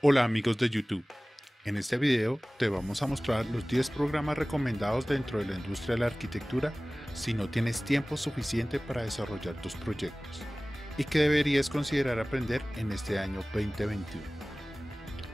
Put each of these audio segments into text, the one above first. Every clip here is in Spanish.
Hola amigos de YouTube. En este video te vamos a mostrar los 10 programas recomendados dentro de la industria de la arquitectura si no tienes tiempo suficiente para desarrollar tus proyectos y que deberías considerar aprender en este año 2021.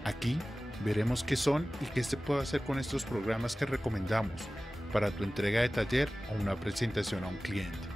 Aquí veremos qué son y qué se puede hacer con estos programas que recomendamos para tu entrega de taller o una presentación a un cliente.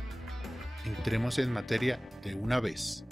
Entremos en materia de una vez.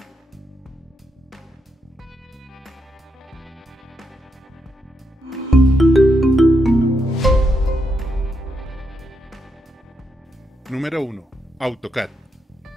Número 1. AutoCAD.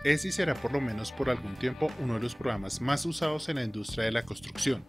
Es y será por lo menos por algún tiempo uno de los programas más usados en la industria de la construcción.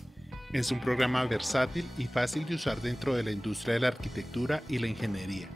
Es un programa versátil y fácil de usar dentro de la industria de la arquitectura y la ingeniería.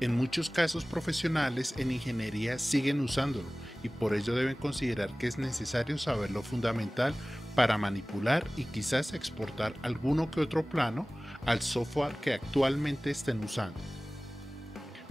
En muchos casos profesionales en ingeniería siguen usándolo y por ello deben considerar que es necesario saber lo fundamental para manipular y quizás exportar alguno que otro plano al software que actualmente estén usando.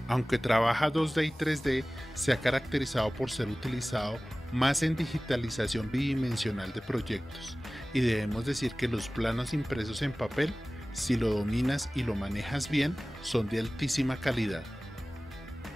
Aunque trabaja 2D y 3D, se ha caracterizado por ser utilizado más en digitalización bidimensional de proyectos, y debemos decir que los planos impresos en papel, si lo dominas y lo manejas bien, son de altísima calidad.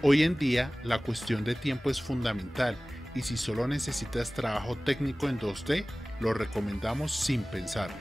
Hoy en día, la cuestión de tiempo es fundamental, y si solo necesitas trabajo técnico en 2D, lo recomendamos sin pensarlo.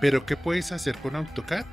Pero ¿qué puedes hacer con AutoCAD?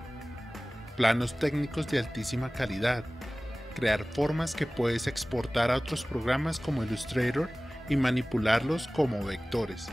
Planos técnicos de altísima calidad, crear formas que puedes exportar a otros programas como Illustrator y manipularlos como vectores.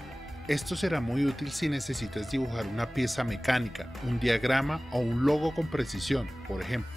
Esto será muy útil si necesitas dibujar una pieza mecánica, un diagrama o un logo con precisión, por ejemplo.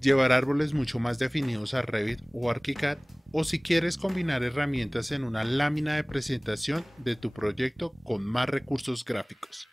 Llevar árboles mucho más definidos a Revit o ArchiCAD o si quieres combinar herramientas en una lámina de presentación de tu proyecto con más recursos gráficos.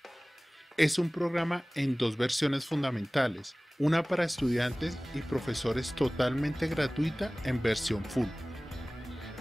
Es un programa en dos versiones fundamentales, una para estudiantes y profesores totalmente gratuita en versión full.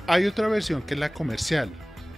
Hay otra versión que es la comercial,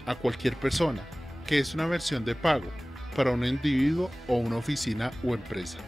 a cualquier persona, que es una versión de pago para un individuo o una oficina o empresa.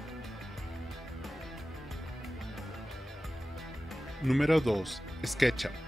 Número 2. SketchUp.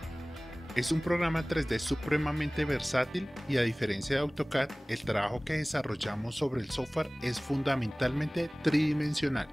Es un programa 3D supremamente versátil y a diferencia de AutoCAD, el trabajo que desarrollamos sobre el software es fundamentalmente tridimensional.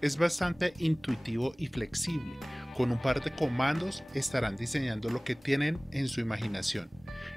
Es bastante intuitivo y flexible. Con un par de comandos estarán diseñando lo que tienen en su imaginación.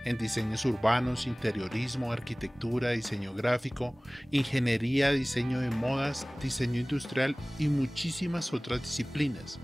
En diseños urbanos, interiorismo, arquitectura, diseño gráfico, ingeniería, diseño de modas, diseño industrial y muchísimas otras disciplinas.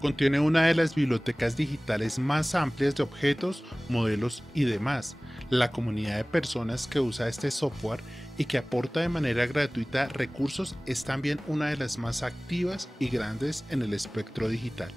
Contiene una de las bibliotecas digitales más amplias de objetos, modelos y demás. La comunidad de personas que usa este software y que aporta de manera gratuita recursos es también una de las más activas y grandes en el espectro digital.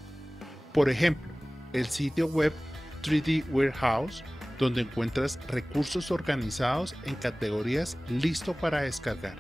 Por ejemplo, el sitio web 3D Warehouse, donde encuentras recursos organizados en categorías listo para descargar.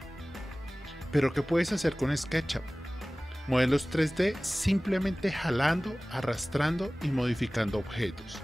Pero ¿qué puedes hacer con SketchUp? Modelos 3D simplemente jalando, arrastrando y modificando objetos.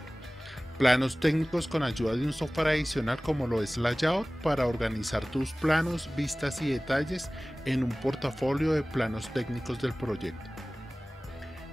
Planos técnicos con ayuda de un software adicional como lo es Layout para organizar tus planos, vistas y detalles en un portafolio de planos técnicos del proyecto.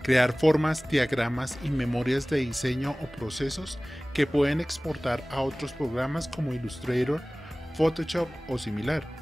Crear formas, diagramas y memorias de diseño o procesos que pueden exportar a otros programas como Illustrator, Photoshop o similar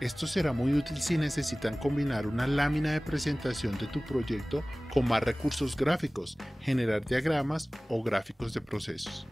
esto será muy útil si necesitan combinar una lámina de presentación de tu proyecto con más recursos gráficos, generar diagramas o gráficos de procesos.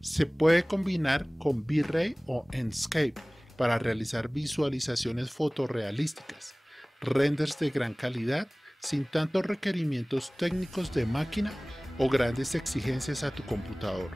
Se puede combinar con V-Ray o Enscape para realizar visualizaciones fotorrealísticas, renders de gran calidad sin tantos requerimientos técnicos de máquina o grandes exigencias a tu computador.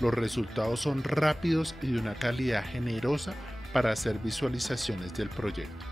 Los resultados son rápidos y de una calidad generosa para hacer visualizaciones del proyecto.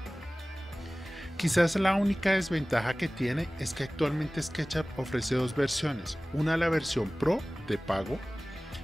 Quizás la única desventaja que tiene es que actualmente SketchUp ofrece dos versiones, una la versión Pro de pago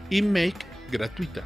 y Make gratuita.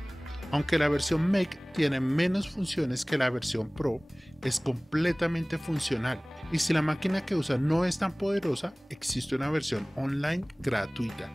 Aunque la versión Make tiene menos funciones que la versión Pro, es completamente funcional y si la máquina que usa no es tan poderosa, existe una versión online gratuita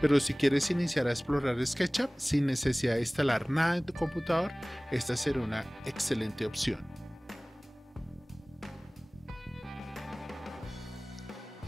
pero si quieres iniciar a explorar SketchUp sin necesidad de instalar nada en tu computador, esta será una excelente opción.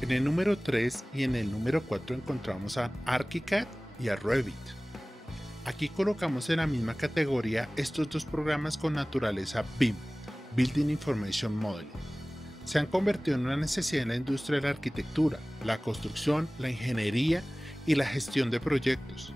En el número 3 y en el número 4 encontramos a ArchiCAD y a Revit. Aquí colocamos en la misma categoría estos dos programas con naturaleza BIM, Building Information Modeling. Se han convertido en una necesidad en la industria de la arquitectura, la construcción, la ingeniería y la gestión de proyectos.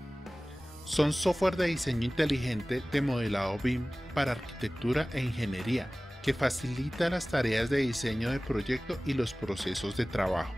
Son software de diseño inteligente de modelado BIM para arquitectura e ingeniería, que facilita las tareas de diseño de proyecto y los procesos de trabajo.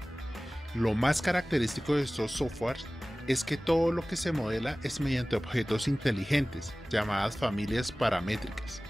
Lo más característico de estos softwares es que todo lo que se modela es mediante objetos inteligentes, llamadas familias paramétricas,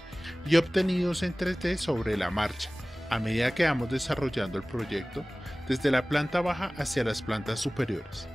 y obtenidos en 3D sobre la marcha, a medida que vamos desarrollando el proyecto, desde la planta baja hacia las plantas superiores.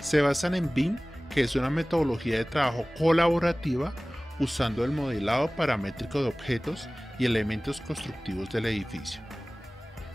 Se basan en BIM que es una metodología de trabajo colaborativa usando el modelado paramétrico de objetos y elementos constructivos del edificio.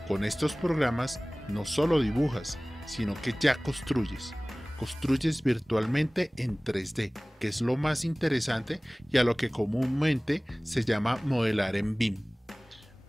Con estos programas no solo dibujas, sino que ya construyes. Construyes virtualmente en 3D, que es lo más interesante y a lo que comúnmente se llama modelar en BIM.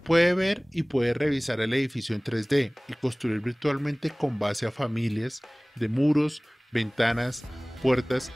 Puede ver y puede revisar el edificio en 3D y construir virtualmente con base a familias de muros, ventanas, puertas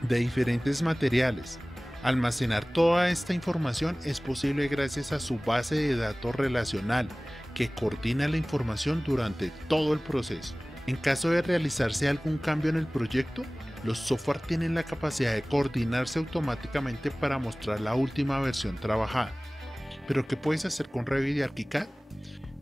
de diferentes materiales. Almacenar toda esta información es posible gracias a su base de datos relacional que coordina la información durante todo el proceso. En caso de realizarse algún cambio en el proyecto, los software tienen la capacidad de coordinarse automáticamente para mostrar la última versión trabajada. Pero ¿qué puedes hacer con Revit y?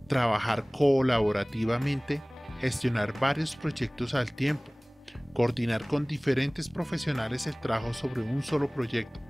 Trabajar colaborativamente, gestionar varios proyectos al tiempo, coordinar con diferentes profesionales el trabajo sobre un solo proyecto,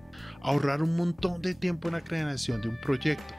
ahorrar un montón de tiempo en la creación de un proyecto,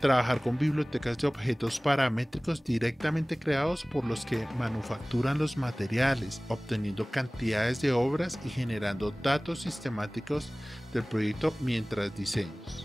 trabajar con bibliotecas de objetos paramétricos directamente creados por los que manufacturan los materiales, obteniendo cantidades de obras y generando datos sistemáticos del proyecto mientras diseños.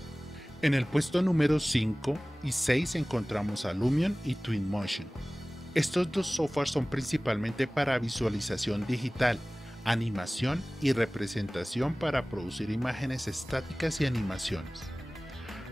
En el puesto número 5 y 6 encontramos a Lumion y Twinmotion. Estos dos softwares son principalmente para visualización digital, animación y representación para producir imágenes estáticas y animaciones.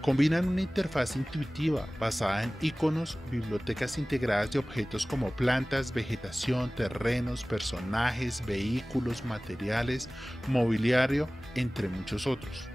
Combinan una interfaz intuitiva basada en iconos, bibliotecas integradas de objetos como plantas, vegetación, terrenos, personajes, vehículos, materiales, mobiliario, entre muchos otros,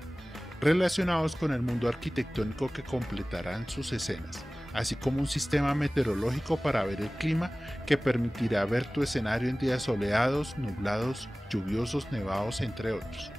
relacionados con el mundo arquitectónico que completarán sus escenas así como un sistema meteorológico para ver el clima que permitirá ver tu escenario en días soleados, nublados, lluviosos, nevados, entre otros.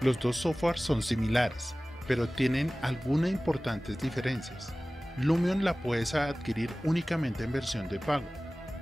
Los dos softwares son similares, pero tienen algunas importantes diferencias. Lumion la puedes adquirir únicamente en versión de pago,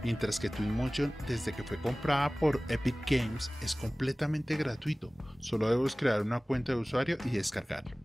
mientras que Twinmotion desde que fue comprada por Epic Games es completamente gratuito, solo debes crear una cuenta de usuario y descargarlo.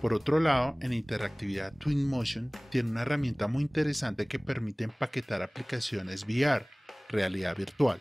Por otro lado, en interactividad Twinmotion tiene una herramienta muy interesante que permite empaquetar aplicaciones VR, realidad virtual,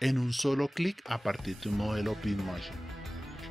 en un solo clic a partir de un modelo Twinmotion.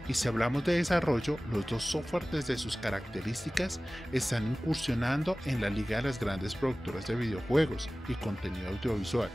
Y si hablamos de desarrollo, los dos software desde sus características están incursionando en la liga de las grandes productoras de videojuegos y contenido audiovisual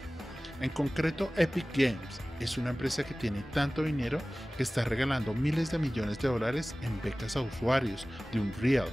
en concreto, Epic Games es una empresa que tiene tanto dinero que está regalando miles de millones de dólares en becas a usuarios de Unreal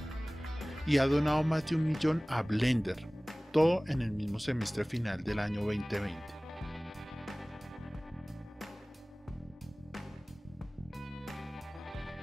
y ha donado más de un millón a Blender, todo en el mismo semestre final del año 2020.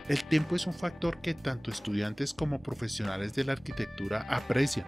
El tiempo es un factor que tanto estudiantes como profesionales de la arquitectura aprecian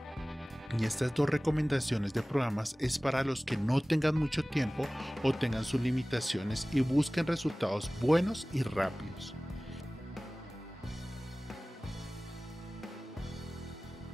y estas dos recomendaciones de programas es para los que no tengan mucho tiempo o tengan sus limitaciones y busquen resultados buenos y rápidos.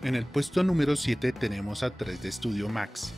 En el puesto número 7 tenemos a 3D Studio Max.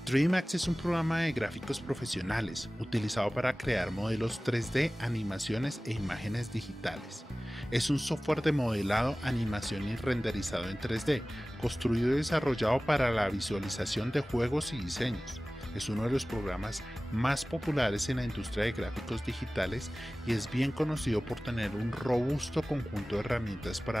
3D Max es un programa de gráficos profesionales utilizado para crear modelos 3D, animaciones e imágenes digitales. Es un software de modelado, animación y renderizado en 3D, construido y desarrollado para la visualización de juegos y diseños. Es uno de los programas más populares en la industria de gráficos digitales y es bien conocido por tener un robusto conjunto de herramientas para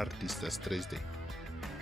artistas 3D.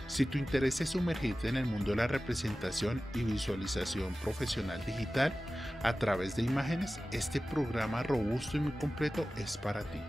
Si tu interés es sumergirte en el mundo de la representación y visualización profesional digital a través de imágenes, este programa robusto y muy completo es para ti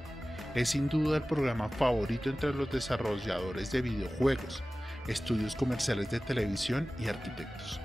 es sin duda el programa favorito entre los desarrolladores de videojuegos, estudios comerciales de televisión y arquitectos.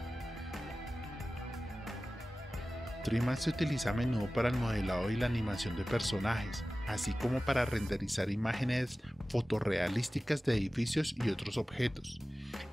Trimax se utiliza a menudo para el modelado y la animación de personajes, así como para renderizar imágenes fotorrealísticas de edificios y otros objetos.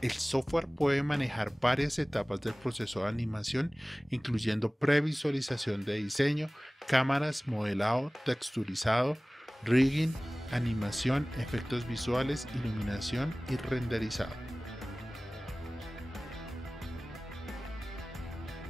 El software puede manejar varias etapas del proceso de animación, incluyendo previsualización de diseño, cámaras, modelado, texturizado, rigging, animación, efectos visuales, iluminación y renderizado.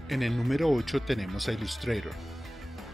En el número 8 tenemos a Illustrator.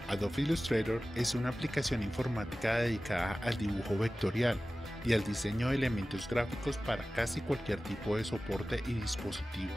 Adobe Illustrator es una aplicación informática dedicada al dibujo vectorial y al diseño de elementos gráficos para casi cualquier tipo de soporte y dispositivo,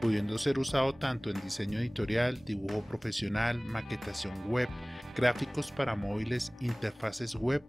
pudiendo ser usado tanto en diseño editorial, dibujo profesional, maquetación web, gráficos para móviles, interfaces web,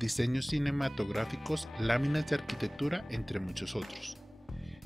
diseños cinematográficos, láminas de arquitectura, entre muchos otros.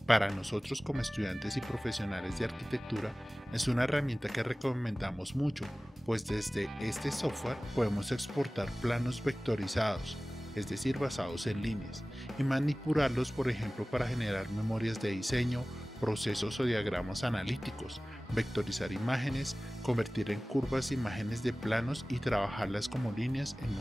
Para nosotros como estudiantes y profesionales de arquitectura es una herramienta que recomendamos mucho, pues desde este software podemos exportar planos vectorizados, es decir, basados en líneas, y manipularlos por ejemplo para generar memorias de diseño, procesos o diagramas analíticos, vectorizar imágenes, convertir en curvas imágenes de planos y trabajarlas como líneas en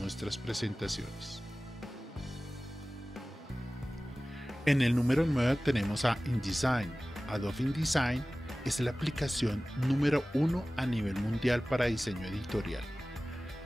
nuestras presentaciones. En el número 9 tenemos a InDesign. Adobe InDesign es la aplicación número uno a nivel mundial para diseño editorial.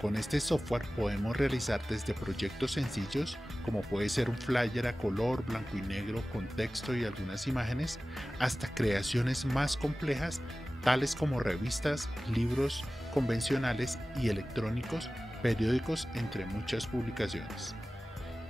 Con este software podemos realizar desde proyectos sencillos, como puede ser un flyer a color, blanco y negro, con texto y algunas imágenes, hasta creaciones más complejas, tales como revistas, libros convencionales y electrónicos, periódicos, entre muchas publicaciones.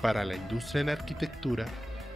Para la industria de la arquitectura,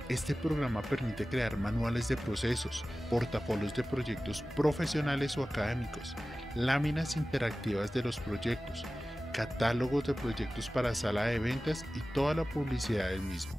este programa permite crear manuales de procesos, portafolios de proyectos profesionales o académicos, láminas interactivas de los proyectos, catálogos de proyectos para sala de ventas y toda la publicidad del mismo.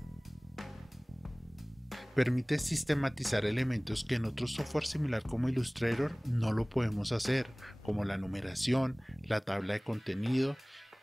Permite sistematizar elementos que en otro software similar como Illustrator no lo podemos hacer, como la numeración, la tabla de contenido,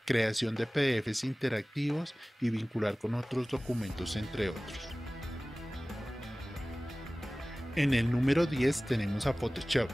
creación de PDFs interactivos y vincular con otros documentos entre otros. En el número 10 tenemos a Photoshop.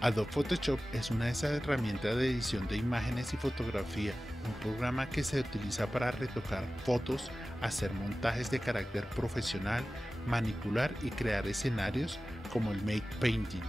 Adobe Photoshop es una de esas herramientas de edición de imágenes y fotografía, un programa que se utiliza para retocar fotos, hacer montajes de carácter profesional, manipular y crear escenarios como el make painting,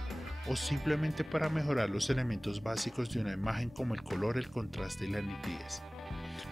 o simplemente para mejorar los elementos básicos de una imagen como el color, el contraste y la nitidez.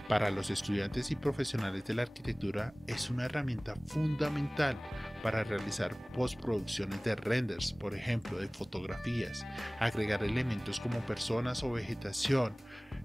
Para los estudiantes y profesionales de la arquitectura es una herramienta fundamental para realizar postproducciones de renders, por ejemplo, de fotografías, agregar elementos como personas o vegetación,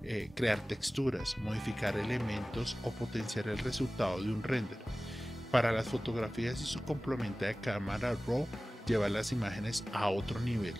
eh, crear texturas, modificar elementos o potenciar el resultado de un render. Para las fotografías y su complemento de cámara RAW lleva las imágenes a otro nivel.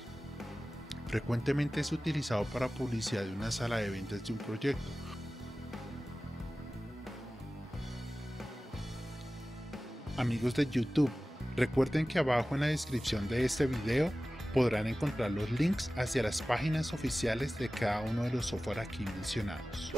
Frecuentemente es utilizado para publicidad de una sala de ventas de un proyecto Amigos de YouTube, recuerden que abajo en la descripción de este video podrán encontrar los links hacia las páginas oficiales de cada uno de los software aquí mencionados.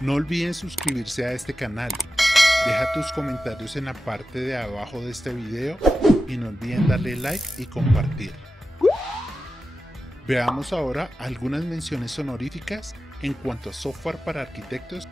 No olviden suscribirse a este canal, deja tus comentarios en la parte de abajo de este video y no olviden darle like y compartir. Veamos ahora algunas menciones honoríficas en cuanto a software para arquitectos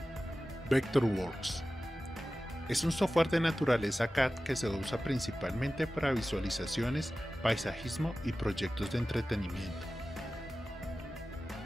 Vectorworks. Es un software de naturaleza CAD que se usa principalmente para visualizaciones, paisajismo y proyectos de entretenimiento.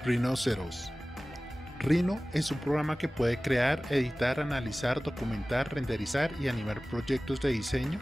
Rhinoceros. Rhino es un programa que puede crear, editar, analizar, documentar, renderizar y animar proyectos de diseño,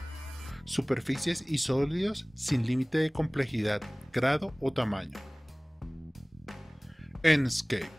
superficies y sólidos sin límite de complejidad, grado o tamaño. Enscape.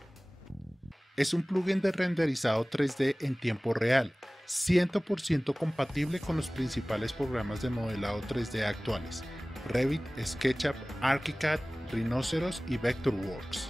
Es un plugin de renderizado 3D en tiempo real 100% compatible con los principales programas de modelado 3D actuales, Revit, SketchUp, ArchiCAD, Rhinoceros y Vectorworks.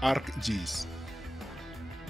ArcGIS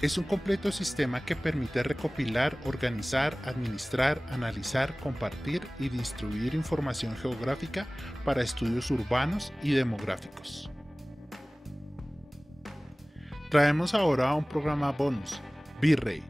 es un completo sistema que permite recopilar, organizar, administrar, analizar, compartir y distribuir información geográfica para estudios urbanos y demográficos. Traemos ahora un programa bonus, V-Ray.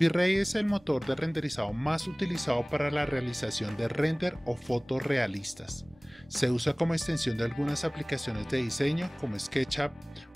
V-Ray es el motor de renderizado más utilizado para la realización de render o fotos realistas. Se usa como extensión de algunas aplicaciones de diseño como SketchUp,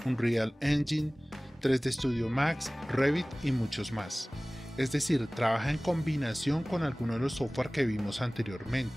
Unreal Engine, 3D Studio Max, Revit y muchos más. Es decir, trabaja en combinación con algunos de los software que vimos anteriormente.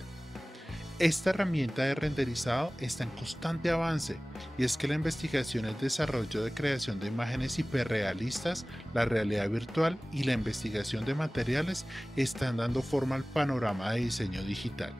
Esta herramienta de renderizado está en constante avance y es que la investigación, el desarrollo de creación de imágenes hiperrealistas, la realidad virtual y la investigación de materiales están dando forma al panorama de diseño digital.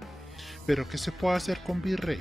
Pero ¿qué se puede hacer con V-Ray?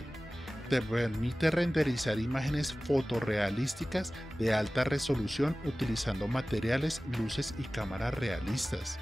Te permite renderizar imágenes fotorrealísticas de alta resolución utilizando materiales, luces y cámaras realistas.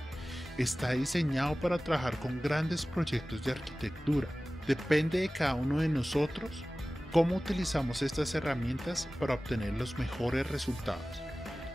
Está diseñado para trabajar con grandes proyectos de arquitectura, Depende de cada uno de nosotros cómo utilizamos estas herramientas para obtener los mejores resultados.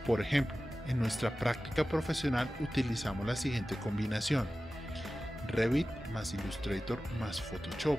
Por ejemplo, en nuestra práctica profesional utilizamos la siguiente combinación. Revit más Illustrator más Photoshop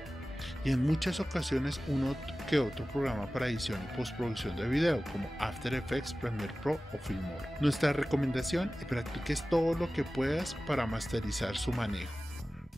y en muchas ocasiones uno que otro programa para edición y postproducción de video como After Effects, Premiere Pro o Filmora. Nuestra recomendación es que practiques todo lo que puedas para masterizar su manejo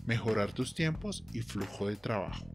mejorar tus tiempos y flujo de trabajo.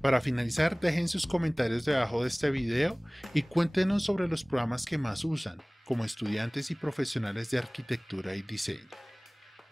Para finalizar, dejen sus comentarios debajo de este video y cuéntenos sobre los programas que más usan como estudiantes y profesionales de arquitectura y diseño.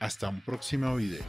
Hasta un próximo video.